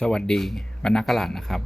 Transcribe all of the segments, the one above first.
สวัสดีบรรณกลาดนะครับ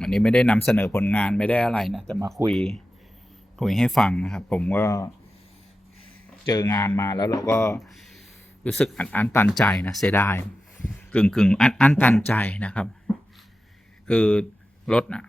วันนี้ไม่ได้นำเสนอผลงานไม่ได้อะไรนะแต่มาคุยคุยให้ฟังนะครับ ผมก็เจองานมาแล้วเราก็รู้สึกอัดอั้นตันใจนะเสียดายกึ่งกึ่งอัดอั้นตันใจนะครับ คือรถอะ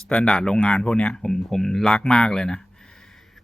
สแตนดาร์ดโรงงานพวกเนี้ยผมผมรักมากเลยนะ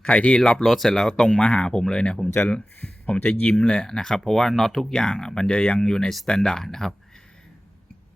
ใครที่รับรถเสร็จแล้วตรงมาหาผมเลยเนี่ย ผมจะผมจะยิ้มเลยนะครับ เพราะว่าน็อตทุกอย่างอะมันจะยังอยู่ในสแตนดาร์ดนะครับ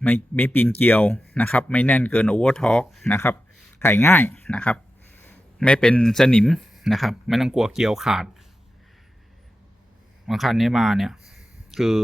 ไม่ไม่ปีนเกลียวนะครับ ไม่แน่นเกินโอเวอร์ทอร์กนะครับไขง่ายนะครับ ไม่เป็นสนิมนะครับ ไม่ต้องกลัวเกลียวขาดบางคันนี้มาเนี่ย คือ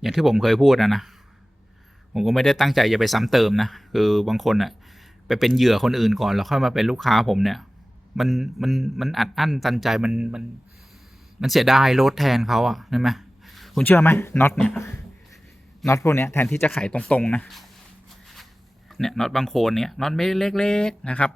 อย่างที่ผมเคยพูดนะนะผมก็ไม่ได้ตั้งใจจะไปซ้ำเติมนะคือบางคนอะไปเป็นเหยื่อคนอื่นก่อนแล้วค่อยมาเป็นลูกค้าผมเนี่ย มันมันมันอัดอั้นตันใจมันมัน มันเสียดายรถแทนเขาอะใช่ไหมคุณเชื่อไหมน็อตเนี่ย น็อตพวกนี้แทนที่จะไขตรงๆนะ เนี่ยน็อตบางโคนเนี่ยน็อตไม่เล็กๆนะครับ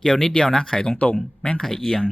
เกี่ยวนิดเดียวนะไขตรงๆ แม่งไขเอียง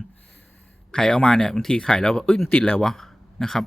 ไขออกมาเนี่ยบางทีไขแล้วแบบเอ้ยมันติดแล้ววะนะครับ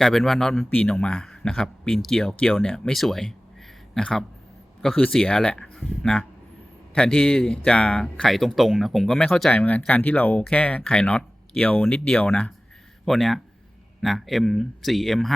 กลายเป็นว่าน็อตมันปีนออกมานะครับ ปีนเกี่ยวเกี่ยวเนี่ยไม่สวยนะครับ ก็คือเสียแหละนะแทนที่จะไขตรงๆนะผมก็ไม่เข้าใจเหมือนกันการที่เราแค่ไขน็อตเกี่ยวนิดเดียวนะพวกเนี้ยนะ M4 M5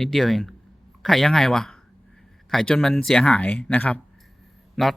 นิดเดียวเอง ไขยังไงวะไขจนมันเสียหายนะครับน็อต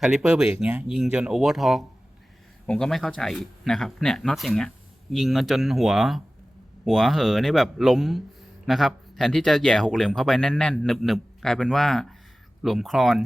คาลิเปอร์เบรกเงี้ย ยิงจนโอเวอร์ท็อกผมก็ไม่เข้าใจนะครับ เนี่ยน็อตอย่างเงี้ย ยิงจนหัว หัวเหอนี่แบบล้มนะครับ แทนที่จะแย่หกเหลี่ยมเข้าไปแน่นๆหนึบๆกลายเป็นว่าหลวมคลอน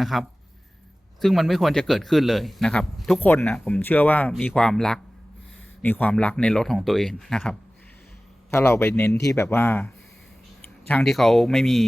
นะครับ ซึ่งมันไม่ควรจะเกิดขึ้นเลยนะครับ ทุกคนนะผมเชื่อว่ามีความรัก มีความรักในรถของตัวเองนะครับ ถ้าเราไปเน้นที่แบบว่า ช่างที่เขาไม่มี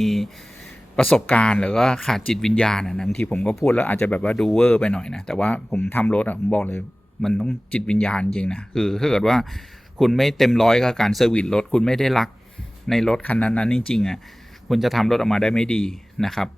ประสบการณ์หรือว่าขาดจิตวิญญาณนะบางทีผมก็พูดแล้วอาจจะแบบว่าดูเวอร์ไปหน่อยนะ แต่ว่าผมทำรถอะผมบอกเลย มันต้องจิตวิญญาณจริงนะ คือถ้าเกิดว่าคุณไม่เต็มร้อยกับการเซอร์วิสรถ คุณไม่ได้รักในรถคันนั้นนั้นจริงๆอะคุณจะทำรถออกมาได้ไม่ดีนะครับ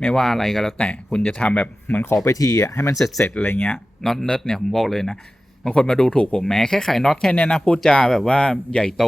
ไม่ว่าอะไรก็แล้วแต่คุณจะทำแบบเหมือนขอไปทีอะให้มันเสร็จๆอะไรเงี้ยน็อตเนิร์ดเนี่ยผมบอกเลยนะบางคนมาดูถูกผมแม้แค่ไขน็อตแค่เนี้ยนะพูดจาแบบว่าใหญ่โต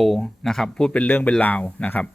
นะครับ พูดเป็นเรื่องเป็นราวนะครับ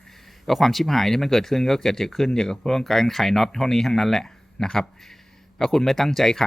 ก็ความชิบหายที่มันเกิดขึ้นก็เกิดจากขึ้นเกี่ยวกับเรื่องการไขน็อตเท่านี้ทั้งนั้นแหละนะครับถ้าคุณไม่ตั้งใจไข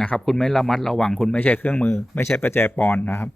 นะครับ คุณไม่ระมัดระวังคุณไม่ใช่เครื่องมือ ไม่ใช่ประแจปอนนะครับ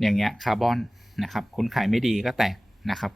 อย่างเงี้ยคาร์บอนนะครับ คุณไขไม่ดีก็แตกนะครับ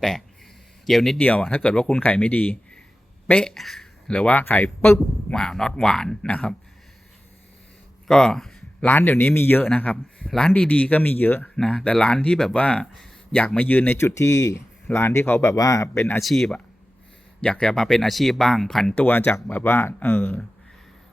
แตกเกี่ยวนิดเดียวอะถ้าเกิดว่าคุณไขไม่ดี เป๊ะ หรือว่าไขปุ๊บว้าวน็อตหวานนะครับ ก็ร้านเดี๋ยวนี้มีเยอะนะครับ ร้านดีๆ ก็มีเยอะนะแต่ร้านที่แบบว่าอยากมายืนในจุดที่ ร้านที่เขาแบบว่าเป็นอาชีพอะอยากจะมาเป็นอาชีพบ้าง ผันตัวจากแบบว่า เออ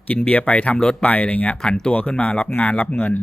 กินเบียร์ไปทำรถไปอะไรเงี้ย ผันตัวขึ้นมารับงานรับเงิน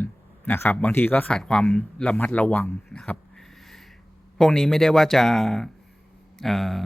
นะครับ บางทีก็ขาดความระมัดระวังนะครับ พวกนี้ไม่ได้ว่าจะเออ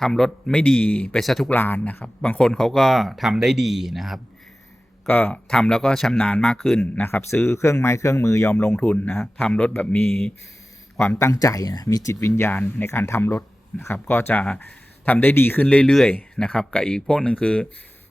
ทำรถไม่ดีไปซะทุกร้านนะครับ บางคนเขาก็ทำได้ดีนะครับ ก็ทำแล้วก็ชำนาญมากขึ้นนะครับ ซื้อเครื่องไม้เครื่องมือยอมลงทุนนะทำรถแบบมี ความตั้งใจนะมีจิตวิญญาณในการทำรถนะครับ ก็จะทำได้ดีขึ้นเรื่อยๆนะครับกับอีกพวกหนึ่งคือ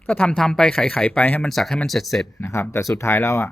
ก็ทำทำไปไขๆไปให้มันสักให้มันเสร็จๆนะครับ แต่สุดท้ายแล้วอะ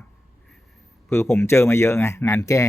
คือผมเจอมาเยอะไงงานแก้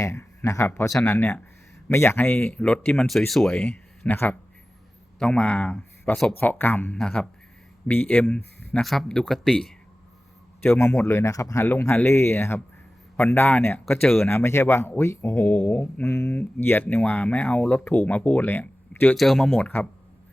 นะครับ เพราะฉะนั้นเนี่ยไม่อยากให้รถที่มันสวยๆนะครับ ต้องมาประสบเคราะห์กรรมนะครับ BM นะครับดูกติ เจอมาหมดเลยนะครับฮันลงฮาร์เลย์นะครับ ฮอนด้าเนี่ยก็เจอนะ ไม่ใช่ว่าอุ้ยโอ้โหมึงเหยียดนี่ว่าไม่เอารถถูกมาพูดเลยเจอเจอมาหมดครับ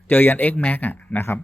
เจอยัน X Max อะนะครับ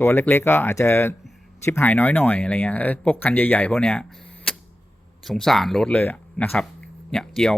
ตัวเล็กๆก็อาจจะชิบหายน้อยหน่อยอะไรเงี้ยพวกคันใหญ่ๆพวกเนี้ยสงสารรถเลยอะนะครับเนี่ยเกียว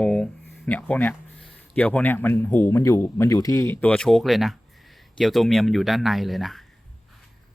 เนี่ยพวกเนี้ยเกียวพวกเนี้ยมันหูมันอยู่มันอยู่ที่ตัวโชคเลยนะ เกียวตัวเมียมันอยู่ด้านในเลยนะ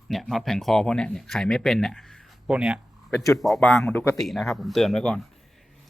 เนี่ยน็อตแผงคอพวกเนี้ยเนี่ยไขไม่เป็นเนี่ยพวกเนี้ย เป็นจุดเปราะบางของดุกตินะครับ ผมเตือนไว้ก่อน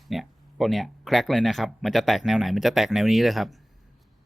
เนี่ยพวกเนี้ยแครกเลยนะครับ มันจะแตกแนวไหน มันจะแตกแนวนี้เลยครับ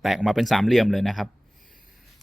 แตกออกมาเป็นสามเหลี่ยมเลยนะครับ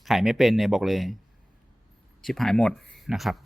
ไขไม่เป็นเนี่ยบอกเลย ชิบหายหมดนะครับ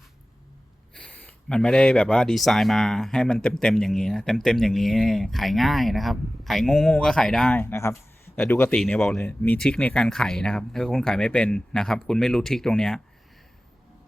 มันไม่ได้แบบว่าดีไซน์มาให้มันเต็มๆอย่างนี้นะ เต็มๆอย่างนี้ขายง่ายนะครับ ขายโง่ๆก็ขายได้นะครับแต่ดูกติเนี่ยบอกเลยมีทริคในการไขนะครับ ถ้าคุณขายไม่เป็นนะครับ คุณไม่รู้ทริคตรงเนี้ย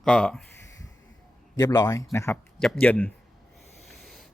ก็ เรียบร้อยนะครับ ยับเยิน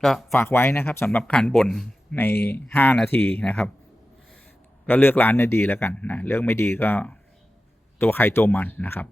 ก็ฝากไว้นะครับสำหรับกานบ่นใน 5 นาทีนะครับ ก็เลือกร้านเนี่ยดีแล้วกันนะเลือกไม่ดีก็ตัวใครตัวมันนะครับ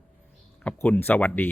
ขอบคุณสวัสดี